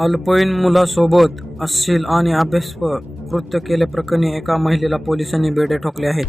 अल्पवयीन मुलासोबत अश्लील आणि अभ्यासप कृत्य केल्याप्रकरणी एका महिलेला पोलिसांनी बेडे ठोकले आहेत.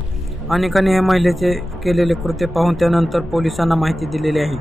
अनेकांनी या महिलेचे केलेले कृत्य पाहून त्यानंतर पोलिसांना माहिती दिलेली आहे.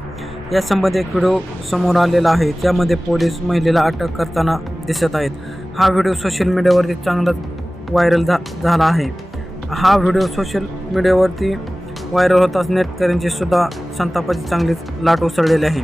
यासंबंधी एक व्हिडिओ समोर आलेला आहे. त्यामध्ये पोलीस महिलेला अटक करताना दिसत आहेत. हा व्हिडिओ सोशल मीडियावरती चांगलाच व्हायरल झा झाला आहे. हा व्हिडिओ सोशल मीडियावरती व्हायरल होताच नेटकऱ्यांची सुद्धा संतापाची चांगलीच लाट उसळलेली आहे.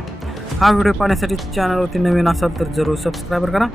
हा व्हिडिओ पाहण्यासाठी चॅनलवरती नवीन असाल तर जरूर सबस्क्राईब करा.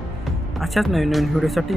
अशाच नवीन नवीन व्हिडिओसाठी.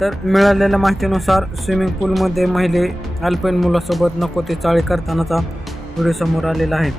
तर मिळालेल्या माहितीनुसार स्विमिंग पूलमध्ये महिले अल्पेन मुलासोबत नको ते चाळी करतानाचा व्हिडिओ समोर आलेला आहे.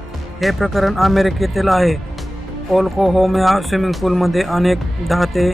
हे प्रकरण अमेरिकेतील आहे. ओल्कोहोम या स्विमिंग पूलमध्ये अनेक दहा ते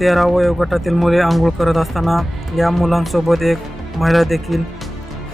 तेरा वयोगटातील मुले आंघोळ करत असताना या मुलांसोबत एक महिला देखील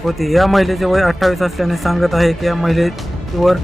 होती. या महिलेचे वय अठ्ठावीस असल्याने सांगत आहे की या महिलेवर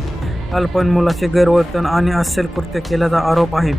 अल्पवयीन मुलाचे गैरवर्तन आणि अस्सल कृत्य केल्याचा आरोप आहे.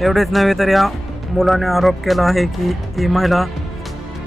एवढेच नव्हे तर या मुलाने आरोप केला आहे की ती महिला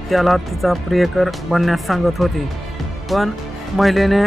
त्याला तिचा प्रियकर बनण्यास सांगत होती. पण महिलेने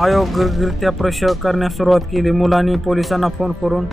अयोग्यरित्या प्रवेश करण्यास सुरुवात केली. मुलांनी पोलिसांना फोन करून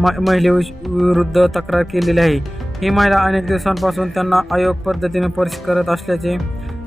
म महिलेविरुद्ध तक्रार केलेली आहे. ही महिला अनेक दिवसांपासून त्यांना आयोग पद्धतीने परिश करत असल्याचे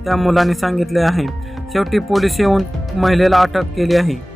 त्या मुलांनी सांगितले आहे. शेवटी पोलीस येऊन महिलेला अटक केली आहे.